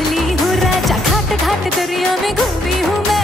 मछली हूँ राजा घाट घाट दरिया में घूमी हूँ मैं।